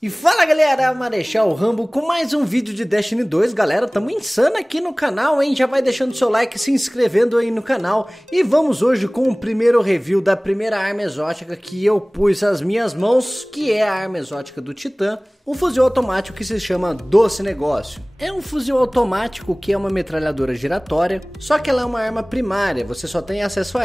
E fala galera, Marechal Rambo com mais um vídeo de Destiny 2 Galera, tamo insano aqui no canal, hein? Já vai deixando seu like, se inscrevendo aí no canal. E vamos hoje com o primeiro review da primeira arma exótica que eu pus as minhas mãos Que é a arma exótica do Titã um fuzil automático que se chama Doce Negócio. É um fuzil automático que é uma metralhadora giratória, só que ela é uma arma primária, você só tem acesso a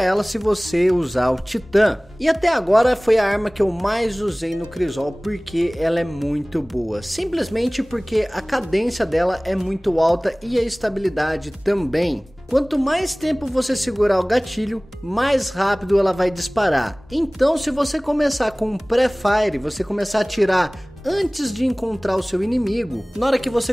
ela se você usar o Titã. E até agora foi a arma que eu mais usei no Crisol porque ela é muito boa. Simplesmente porque a cadência dela é muito alta e a estabilidade também. Quanto mais tempo você segurar o gatilho, mais rápido ela vai disparar. Então, se você começar com um pré-fire, você começar a tirar antes de encontrar o seu inimigo. Na hora que você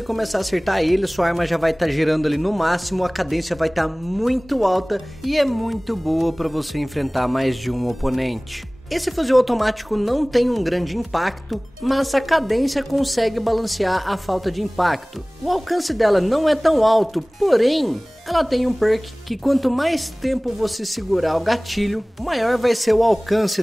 começar a acertar ele, sua arma já vai estar tá girando ali no máximo, a cadência vai estar tá muito alta e é muito boa para você enfrentar mais de um oponente. Esse fuzil automático não tem um grande impacto, mas a cadência consegue balancear a falta de impacto. O alcance dela não é tão alto, porém ela tem um perk que quanto mais tempo você segurar o gatilho, maior vai ser o alcance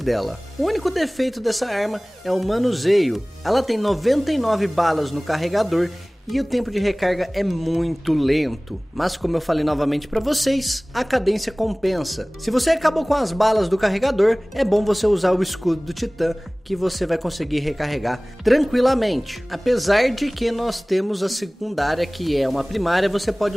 dela. O único defeito dessa arma é o manuseio. Ela tem 99 balas no carregador e o tempo de recarga é muito lento. Mas como eu falei novamente para vocês, a cadência compensa. Se você acabou com as balas do carregador, é bom você usar o escudo do Titã, que você vai conseguir recarregar tranquilamente. Apesar de que nós temos a secundária, que é uma primária, você pode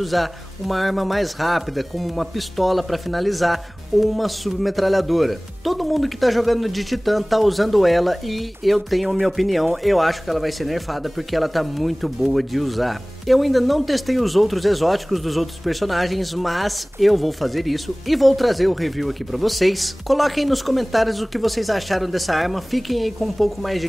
usar uma arma mais rápida, como uma pistola para finalizar ou uma submetralhadora. Todo mundo que tá jogando de Titã tá usando ela e eu tenho minha opinião, eu acho que ela vai ser nerfada porque ela tá muito boa de usar. Eu ainda não testei os outros exóticos dos outros personagens, mas eu vou fazer isso e vou trazer o review aqui para vocês. Coloquem nos comentários o que vocês acharam dessa arma, fiquem aí com um pouco mais de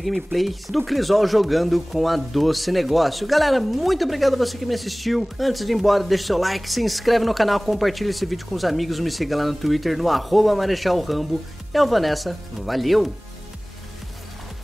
gameplay do Crisol jogando com a Doce Negócio. Galera, muito obrigado a você que me assistiu. Antes de ir embora, deixa seu like, se inscreve no canal, compartilha esse vídeo com os amigos, me siga lá no Twitter no arroba Marechal Rambo. Eu vou nessa, valeu!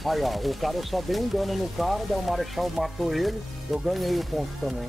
Aí, ó, o cara, eu só dei um dano no cara, daí o Marechal matou ele, eu ganhei o ponto também.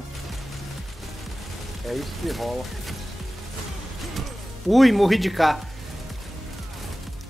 É isso que rola. Ui, morri de cá.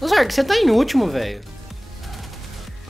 Zark, você tá em último, velho.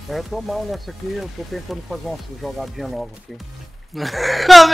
É, eu tô mal nessa aqui, eu tô tentando fazer uma jogadinha nova aqui. Ah,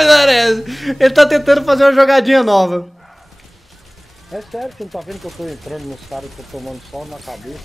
ele tá tentando fazer uma jogadinha nova. É sério, você não tá vendo que eu tô entrando nos caras eu tô tomando sol na cabeça?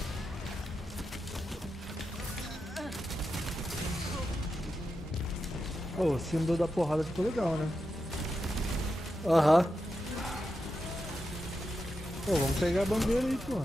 Pô, o símbolo da porrada ficou legal, né? Aham. Uhum. Pô, vamos pegar a bandeira aí, pô.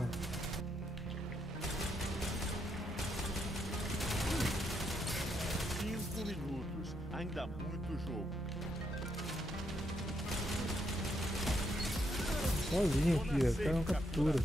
Cinco minutos, ainda muito jogo. Sozinho, filha. O cara não captura.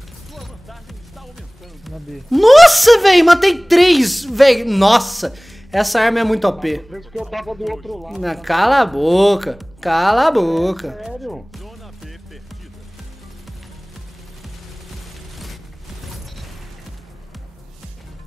Na B. Nossa, velho, matei três, velho. Nossa. Essa arma é muito OP. que eu tava do outro lado. Na, cala a boca. Cala a boca. Sério? Zona B perdida.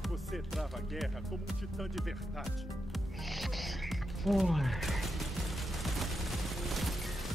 Você trava a guerra como um titã de verdade.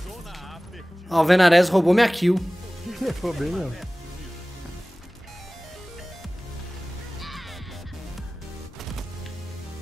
Zona A perdida. Ó, o Venarez roubou minha kill. Foi bem mesmo.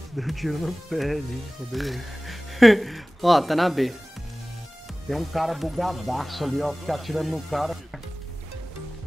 Deu um tiro no pé ali, fodeu. Ó, tá na B. Tem um cara bugadaço ali, ó, que atirando no cara.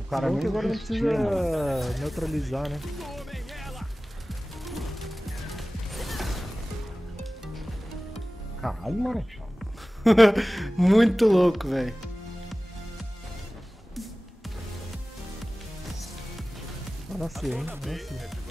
O cara Bom nem que agora não precisa mano. neutralizar, né? Caralho, Marechal. muito louco, velho. Vai nascer, hein? Vai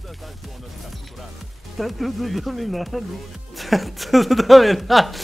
todas as zonas capturadas. Tá tudo dominado. tá tudo dominado.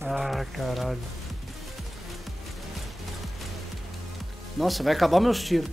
Ah, caralho. Nossa, vai acabar meus tiros.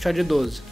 puxar de 12.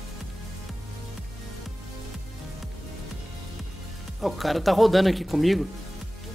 O cara tá rodando aqui comigo.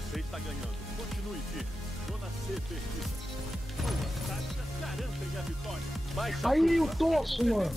Você está ganhando. Continue firme. Zona C perdida. Suas táticas garantem a vitória. Mas Aí o tosso, mano.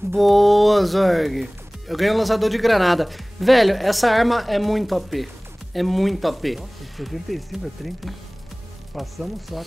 Boa, Zorg. Eu ganhei um lançador de granada. Velho, essa arma é muito OP. É muito OP. Nossa, 75 a 30, hein? Passamos nos caras.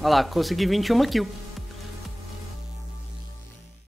Olha lá, consegui 21 kills.